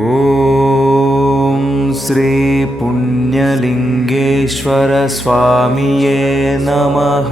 ॐ श्रीपुण्यलिङ्गेश्वरस्वामिये नमः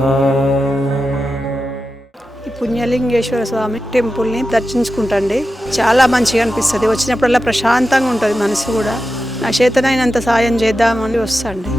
ఈ పుణ్యలింగేశ్వర స్వామి టెంపుల్ని దర్శించుకుంటండి చాలా మంచిగా అనిపిస్తుంది వచ్చినప్పుడల్లా ప్రశాంతంగా ఉంటుంది మనసు కూడా నా చేతనైనంత సాయం చేద్దామని వస్తాండి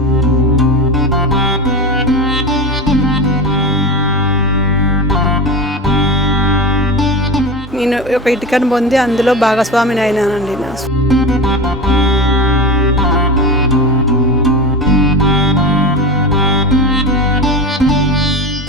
నేను ఒక ఇటుకను పొంది అందులో భాగస్వామిని అయినానండి నా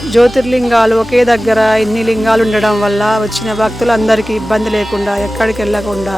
జ్యోతిర్లింగాలు ఒకే దగ్గర ఇన్ని లింగాలు ఉండడం వల్ల వచ్చిన భక్తులందరికీ ఇబ్బంది లేకుండా ఎక్కడికి వెళ్ళకుండా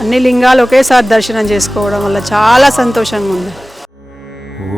అన్ని లింగాలు ఒకేసారి దర్శనం చేసుకోవడం వల్ల చాలా సంతోషంగా ఉంది.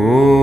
ఓ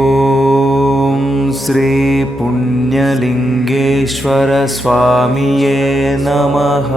श्रीपुण्यलिङ्गेश्वरस्वामिये नमः